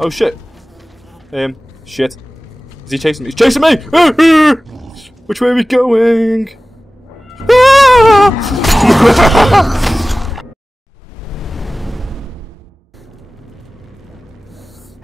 Oh shit. Um, shit. Is he chasing me? He's chasing me! Which way are we going?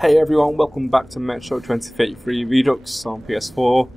hey everyone, welcome back to Metro 2033 Redux on PS4.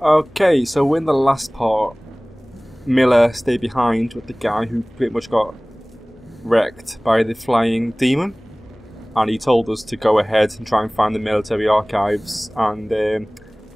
Okay, so in the last part, Miller stayed behind with the guy who pretty much got wrecked by the flying demon. And he told us to go ahead and try and find the military archives, and um,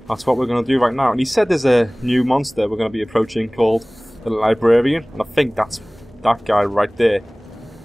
that's what we're going to do right now. And he said there's a new monster we're going to be approaching called the Librarian, and I think that's that guy right there.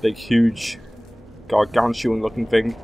Big, huge, gargantuan looking thing.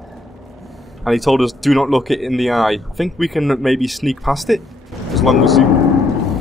And he told us, do not look it in the eye. I think we can maybe sneak past it, as long as you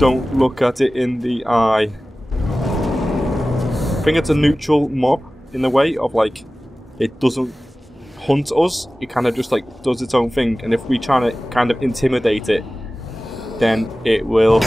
don't look at it in the eye. I think it's a neutral mob, in the way of like, it doesn't hunt us, it kind of just like does its own thing, and if we try to kind of intimidate it, then it will.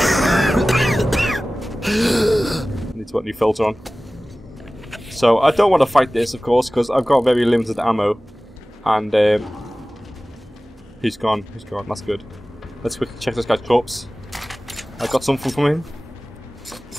need to put a new filter on. So I don't want to fight this, of course, because I've got very limited ammo, and um, he's gone. He's gone. That's good. Let's quickly check this guy's corpse. I got something from him.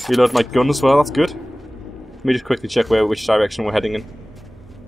Reload my gun as well. That's good. Let me just quickly check where which direction we're heading in.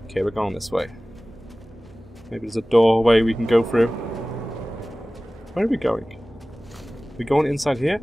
Okay, we're going this way. Maybe there's a doorway we can go through. Where are we going? Are we going inside here?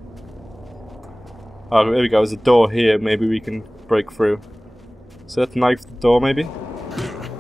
Oh, there we go. There's a door here. Maybe we can break through. So let's knife the door, maybe?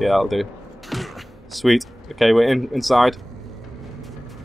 Yeah, that'll do. Sweet. Okay, we're in inside.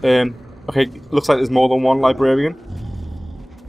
Um, okay, looks like there's more than one librarian.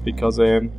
Because, um,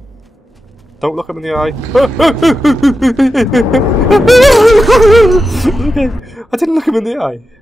don't look him in the eye. okay, I didn't look him in the eye.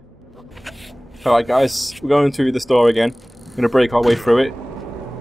Alright guys, we're going through this door again. We're gonna break our way through it.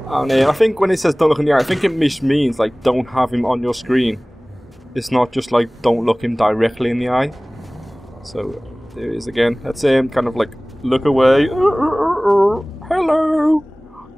And uh, I think when it says don't look in the eye, I think it means like don't have him on your screen. It's not just like don't look him directly in the eye. So there it is again. That's him, kind of like look away. Hello.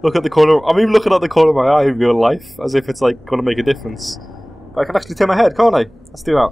Look at the corner. I'm even looking at the corner of my eye in real life, as if it's like gonna make a difference. But I can actually turn my head, can't I? Let's do that.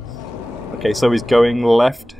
Okay, so he's going left.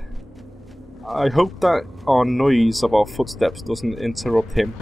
I hope that our noise of our footsteps doesn't interrupt him.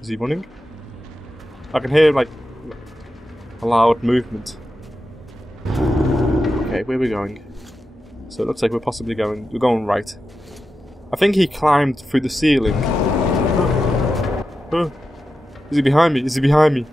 Is he running? I can hear like a loud movement. Okay, where are we going? So it looks like we're possibly going we're going right. I think he climbed through the ceiling. Oh, is he behind me? Is he behind me?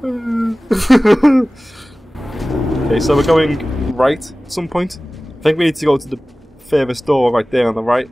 okay, so we're going right at some point. I think we need to go to the furthest door right there on the right,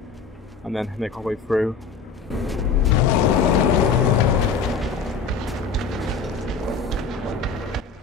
and then make our way through.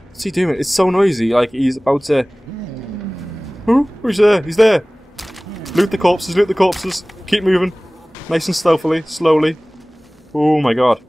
What's he doing? It's so noisy, like he's about to... Oh, who's there? He's there! Loot the corpses, loot the corpses. Keep moving. Nice and stealthily, slowly. Oh my god.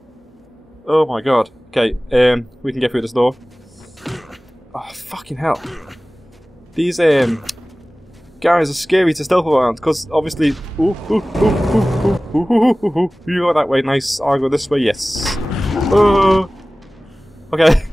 Oh my god. Okay, um, we can get through this door. Oh, fucking hell. These, um, guys are scary to stealth around because obviously. You go that way, nice. I'll go this way, yes. Uh, okay.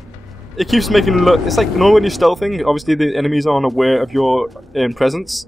It keeps making look. It's like normally when you're stealthing, obviously the enemies aren't aware of your um, presence,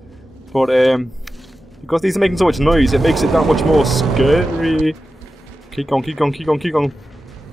but um, because these are making so much noise, it makes it that much more scary. Keep going, keep going, keep going, keep going.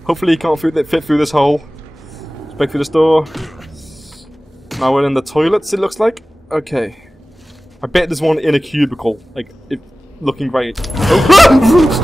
Hopefully, you can't fit through this hole. Break through this door. Now we're in the toilets. It looks like. Okay. I bet there's one in a cubicle, like, if, looking right. Oh.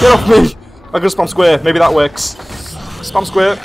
Get off me! I'm gonna spam square, maybe that works. Spam square.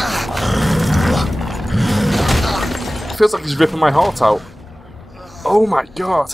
Feels like he's ripping my heart out. Oh my god.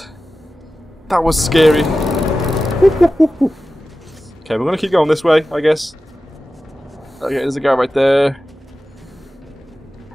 That was scary. okay, we're gonna keep going this way, I guess. Okay, there's a guy right there.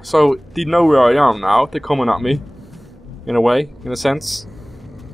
So, they know where I am now. They're coming at me in a way, in a sense.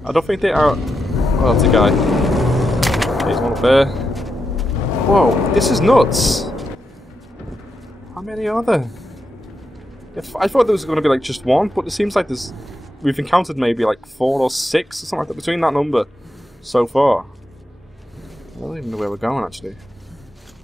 I don't think they are... Oh, that's a guy. There's one up there. Whoa, this is nuts! How many are there? If, I thought there was going to be like just one, but it seems like there's... We've encountered maybe like four or six or something like that, between that number so far. I don't even know where we're going actually.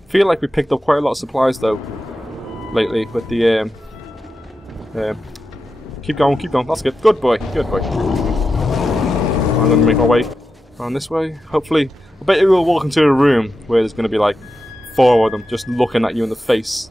Feel like we picked up quite a lot of supplies though, lately with the um, um, Keep going, keep going. That's good. Good boy. Good boy. I'm going to make my way around this way. Hopefully, I bet you will walk into a room where there's going to be like four of them just looking at you in the face.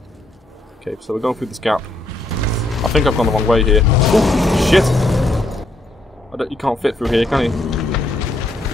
Okay, so we're going through this gap. I think I've gone the wrong way here. Oh, shit! You can't fit through here, can you?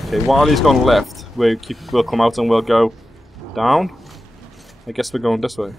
Okay, while he's gone left, we keep, we'll come out and we'll go down. I guess we're going this way.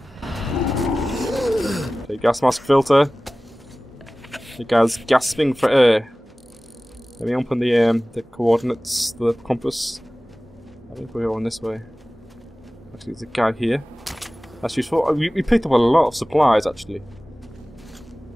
Okay, gas mask filter. The guy's gasping for air. Let me open the um, the coordinates, the compass. I think we're going this way. Actually, there's a guy here. That's useful. Oh, we, we picked up a lot of supplies, actually.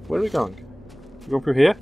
Where are we going? We going through here?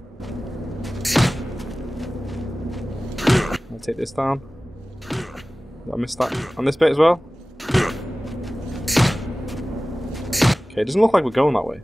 I'll take this down. Did I missed that on this bit as well? Okay, it doesn't look like we're going that way.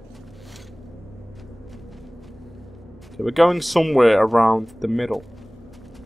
We're going somewhere around the middle.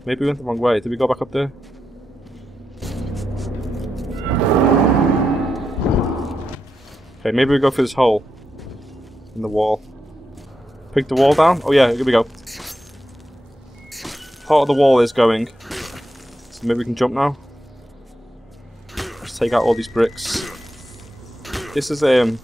Maybe we went the wrong way. Did we go back up there? Okay, maybe we go through this hole in the wall. Pick the wall down? Oh yeah, here we go. Part of the wall is going. So maybe we can jump now. Just take out all these bricks. This is um,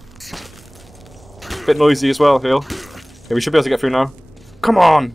a bit noisy as well, I feel. Okay, we should be able to get through now. Come on!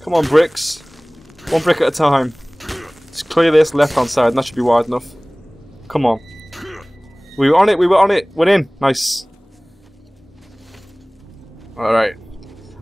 Come on, bricks. One brick at a time. Just clear this left hand side, and that should be wide enough. Come on. We were on it, we were on it. We're in. Nice. Alright.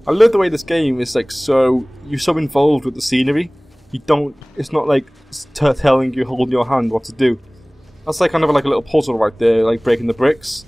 I love the way this game is like so... You're so involved with the scenery. You don't... It's not like telling you, holding your hand what to do. That's like kind of like a little puzzle right there, like breaking the bricks.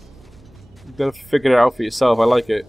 You gotta figure it out for yourself. I like it.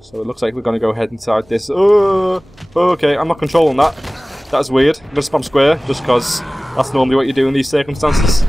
So it looks like we're going to go ahead inside this. Oh, okay, I'm not controlling that. That's weird. I'm going to spam square, just because that's normally what you do in these circumstances.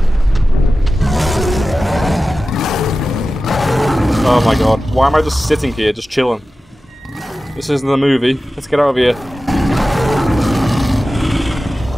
Oh my god, why am I just sitting here, just chilling? This isn't a movie. Let's get out of here.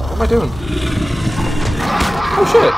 What am I doing? Oh shit!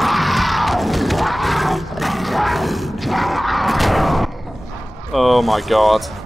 Oh my god.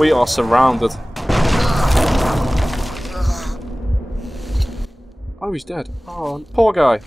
We are surrounded. Oh, he's dead. Oh, poor guy.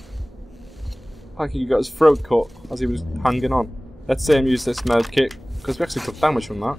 Like he got his throat cut as he was hanging on. Let's see him use this med kit, because we actually took damage from that.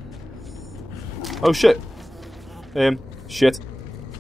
Oh shit. Um, shit.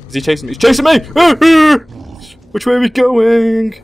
Is he chasing me? He's chasing me! Which way are we going?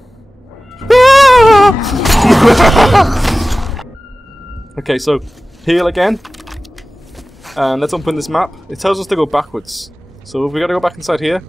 okay, so heal again. And let's open this map. It tells us to go backwards. So we gotta go back inside here.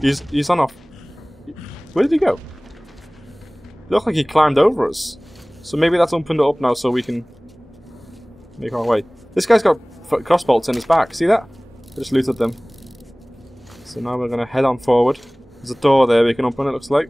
He's he's on off. Where did he go? It looked like he climbed over us. So maybe that's opened it up now so we can make our way. This guy's got crossbolts in his back. See that? I just looted them. So now we're gonna head on forward. There's a door there we can open it looks like.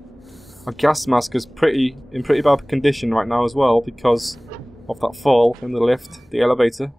Our gas mask is pretty in pretty bad condition right now as well because of that fall in the lift, the elevator.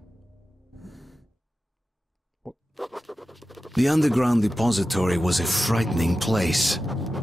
The underground depository was a frightening place,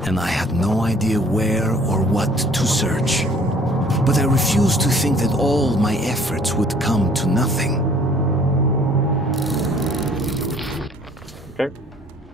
and I had no idea where or what to search. But I refused to think that all my efforts would come to nothing. Okay,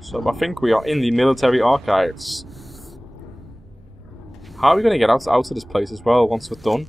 so I think we are in the military archives. How are we going to get out, out of this place as well once we're done?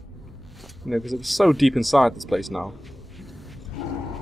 You know, because it was so deep inside this place now.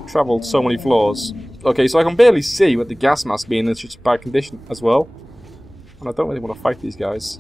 Travelled so many floors. Okay, so I can barely see with the gas mask being in such bad condition as well. And I don't really want to fight these guys.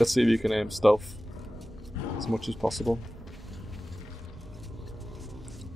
Let's see if you can aim stealth as much as possible.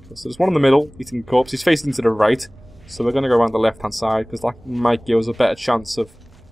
Okay, so there's one in the middle, eating corpse. He's facing to the right, so we're going to go around the left-hand side, because that might give us a better chance of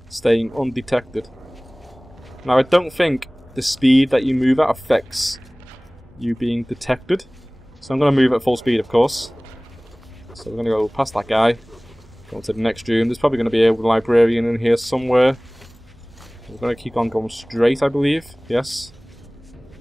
staying undetected. Now, I don't think the speed that you move at affects you being detected. So I'm going to move at full speed, of course. So we're going to go past that guy. Go to the next room. There's probably going to be a librarian in here somewhere. We're going to keep on going straight, I believe. Yes.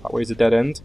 That way's a dead end.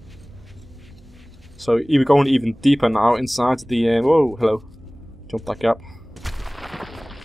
So we're going even deeper now inside the... Um, whoa, hello. Jump that gap.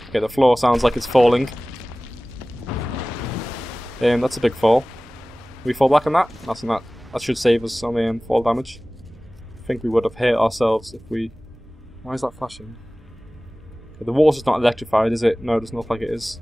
Okay, the floor sounds like it's falling. Um, that's a big fall. We fall back on that? That's not. That should save us some um, fall damage. I think we would have hurt ourselves if we why is that flashing? The water's not electrified, is it? No, it doesn't look like it is.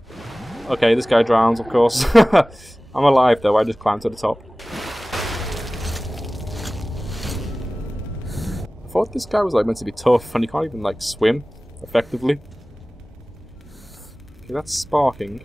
Okay, this guy drowns, of course. I'm alive, though. I just climbed to the top. I thought this guy was like meant to be tough, and he can't even like swim effectively. Okay, that's sparking.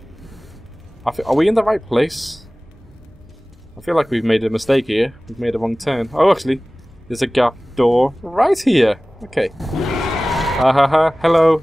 are we in the right place? I feel like we've made a mistake here. We've made a wrong turn. Oh, actually, there's a gap door right here. Okay. Ha ha ha. Hello.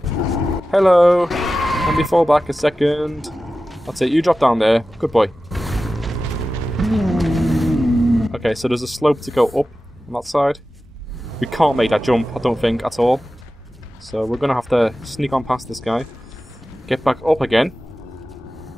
Hello. Let me fall back a second. That's it. You drop down there. Good boy. Okay, so there's a slope to go up on that side. We can't make that jump, I don't think, at all. So we're going to have to sneak on past this guy. Get back up again.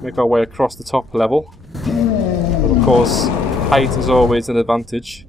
Make our way across the top level. But of course, height is always an advantage.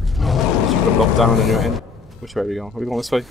you can look down and you're in. Which way are we going? Are we going this way?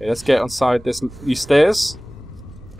Let's get inside this, these stairs.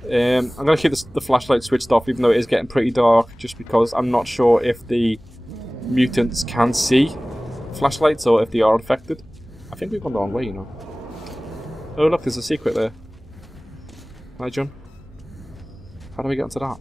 Um, I'm going to keep this, the flashlight switched off even though it is getting pretty dark just because I'm not sure if the mutants can see flashlights or if they are infected. I think we've gone the wrong way, you know. Oh look, there's a secret there. Hi John. How do we get into that?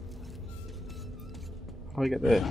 How do we get there?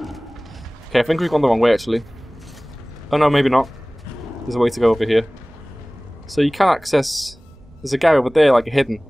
Okay, I think we've gone the wrong way actually. Oh no, maybe not. There's a way to go over here. So you can access... There's a guy over there, like hidden.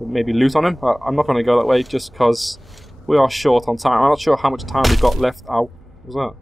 Maybe loot on him. I'm not going to go that way just because we are short on time. I'm not sure how much time we've got left. Out. What was that?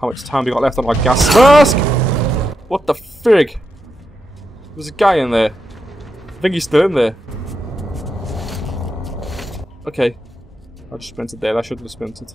How much time we got left on our gas mask? What the frig? There's a guy in there. I think he's still in there. Okay. I just sprinted there. I shouldn't have sprinted.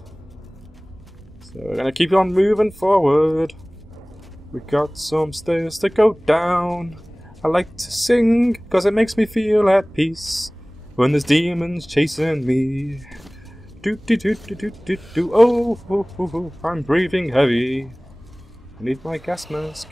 So we're gonna keep on moving forward. We got some stairs to go down. I like to sing, cause it makes me feel at peace. When there's demons chasing me. Do do do do do do do. Oh, oh, oh, oh, I'm breathing heavy. I need my gas mask.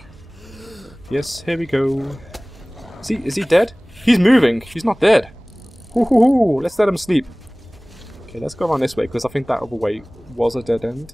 Yes, here we go. Is he is he dead? He's moving. He's not dead. Hoo hoo hoo. Let's let him sleep. Okay, let's go around this way because I think that other way was a dead end.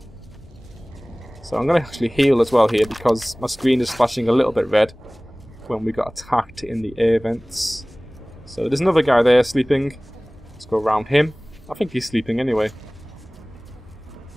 So I'm gonna actually heal as well here because my screen is flashing a little bit red when we got attacked in the air vents. So there's another guy there sleeping. Let's go around him. I think he's sleeping anyway.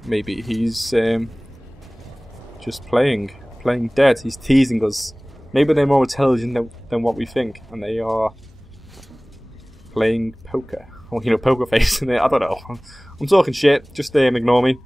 Maybe he's um, just playing, playing dead. He's teasing us. Maybe they're more intelligent than, than what we think, and they are playing poker. Or, you know, poker face in it. I don't know. I'm talking shit. Just um, ignore me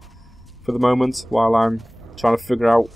for the moment while I'm trying to figure out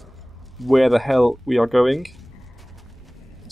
where the hell we are going.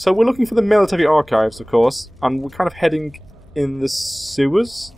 So we're looking for the military archives, of course, and we're kind of heading in the sewers.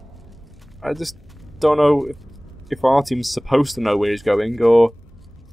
I just don't know if, if our team's supposed to know where he's going, or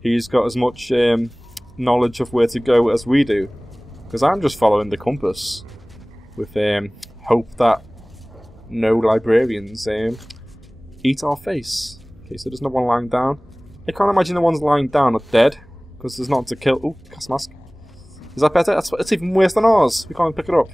he's got as much um, knowledge of where to go as we do. Because I'm just following the compass, with um, hope that no librarians um, eat our face. Okay, so there's no one lying down. I can't imagine the ones lying down are dead, because there's not to kill. Oh, gas mask. Is that better? That's, that's even worse than ours. We can't pick it up.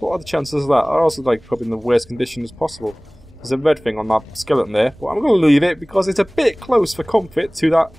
What are the chances of that? Ours is like probably in the worst condition as possible. There's a red thing on that skeleton there, but I'm going to leave it because it's a bit close for comfort to that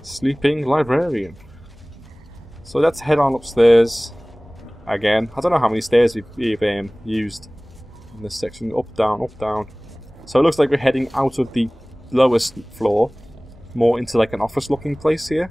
sleeping librarian. So let's head on upstairs again. I don't know how many stairs we've, we've um, used in this section. Up, down, up, down. So it looks like we're heading out of the lowest floor, more into like an office looking place here.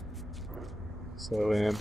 So um,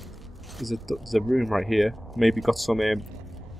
there's, a, there's a room right here. Maybe got some um,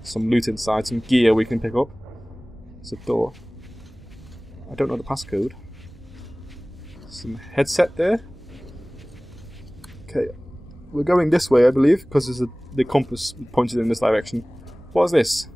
some loot inside, some gear we can pick up. There's a door. I don't know the passcode. Some headset there. Okay, we're going this way, I believe, because the compass pointed in this direction. What is this?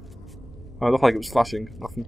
Oh, it looked like it was flashing. Nothing.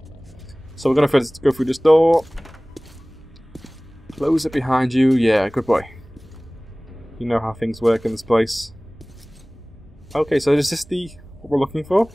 So we're to go through this door. Close it behind you. Yeah, good boy. You know how things work in this place. Okay, so is this the what we're looking for?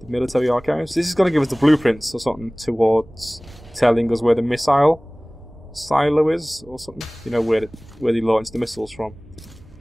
The military archives. This is going to give us the blueprints or something towards telling us where the missile silo is or something. You know where the, where they launch the missiles from.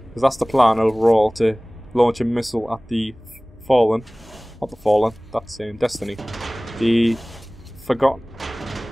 Because that's the plan overall to launch a missile at the Fallen, not the Fallen. That's in Destiny. The forgotten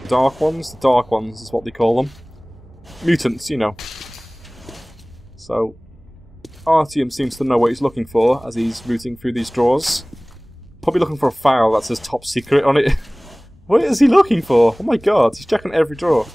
Dark Ones. The Dark Ones is what they call them. Mutants, you know. So Artyom seems to know what he's looking for as he's rooting through these drawers. Probably looking for a file that says top secret on it. what is he looking for? Oh my god, he's checking every drawer.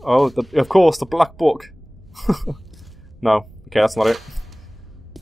Oh, the, of course, the black book. no, okay, that's not it.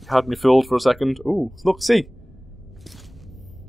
Had me fooled for a second. Ooh, look, see.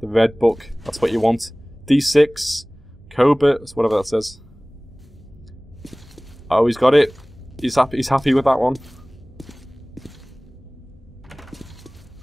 The red book, that's what you want. D6, Cobit, whatever that says. Oh, he's got it. He's happy. He's happy with that one.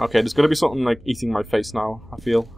Okay, there's gonna be something like eating my face now. I feel.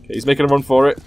Okay, he's making a run for it.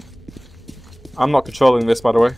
I'm not controlling this, by the way.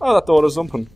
Oh, that door is open.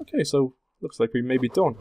Okay, so looks like we may be done.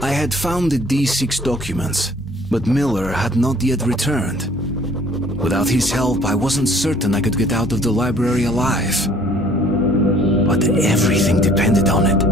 I had found the D6 documents, but Miller had not yet returned. Without his help, I wasn't certain I could get out of the library alive. But everything depended on it.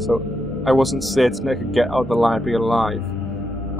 So, I wasn't certain I could get out of the library alive.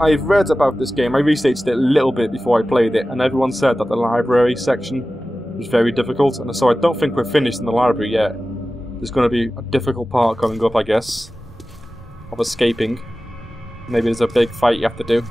I've read about this game, I researched it a little bit before I played it, and everyone said that the library section was very difficult, and so I don't think we're finished in the library yet. There's going to be a difficult part coming up, I guess, of escaping. Maybe there's a big fight you have to do.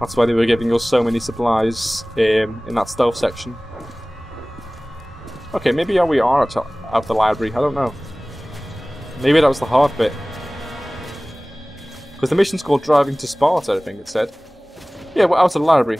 That's why they were giving us so many supplies um, in that stealth section. Okay, maybe we are at, at the library, I don't know. Maybe that was the hard bit. Because the mission's called Driving to Sparta, I think it said. Yeah, we're out of the library.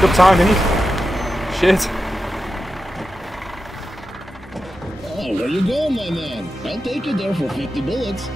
Good timing. Shit. Oh, where you going, my man? I'll take you there for 50 bullets.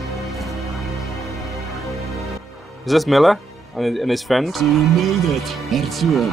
Is this Miller and, and his friend. So you know that, Artyom.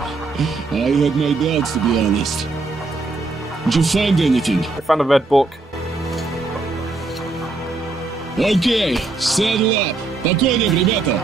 I had my doubts, to be honest. Did you find anything? I found a red book. Okay, saddle up. Покойнее, ребята.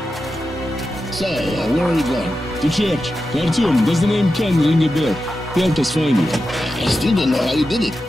So, where are we going? To church. Artyom, does the name Khan ring a bell? Help us find you. I still don't know how you did it.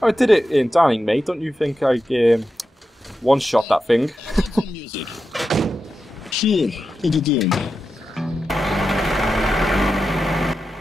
Oh, I did it in dying, mate. Don't you think I um, one-shot that thing? Some music. Sure, put it in.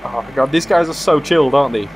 Oh my god, these guys are so chilled, aren't they?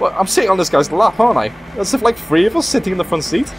Well, I'm sitting on this guy's lap, aren't I? As if like three of us sitting in the front seat.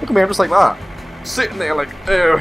Look at me, I'm just like that. Sitting there like, oh,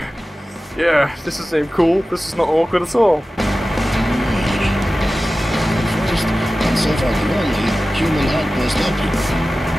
yeah, this is um, cool. This is not awkward at all. First, and so far the only, human outpost up here.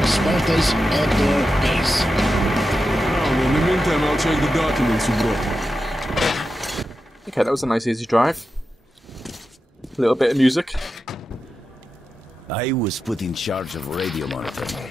Sparta's outdoor base. Oh, in the meantime, I'll check the documents you brought. Okay, that was a nice easy drive. A little bit of music. I was put in charge of radio monitoring.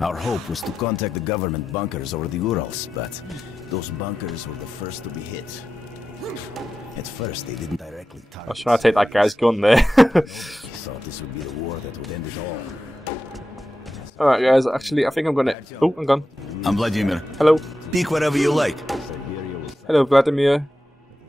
Our hope was to contact the government bunkers over the Urals, but those bunkers were the first to be hit. At first, they didn't directly I was target. trying to take that guy's gun there. Thought this would be the war that would end it all. Alright guys, actually I think I'm gonna... Oh, I'm gone. I'm Vladimir. Hello. Speak whatever you like. Hello Vladimir.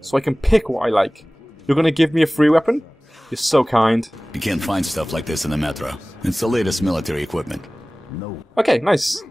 So I can pick what I like. You're gonna give me a free weapon? You're so kind. You can't find stuff like this in the metro. It's the latest military equipment. No. Okay, nice.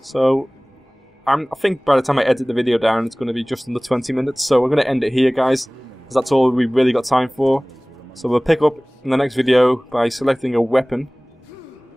So, I'm, I think by the time I edit the video down, it's going to be just under 20 minutes. So we're going to end it here, guys, because that's all we really got time for. So we'll pick up in the next video by selecting a weapon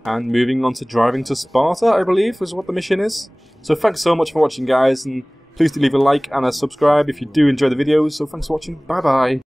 and moving on to driving to Sparta, I believe, is what the mission is. So thanks so much for watching, guys, and please do leave a like and a subscribe if you do enjoy the videos. So thanks for watching. Bye bye.